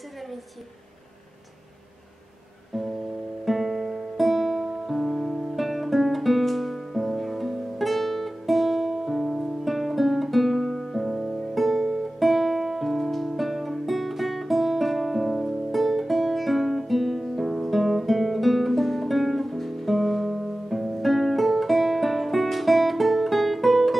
C'est ça le métier.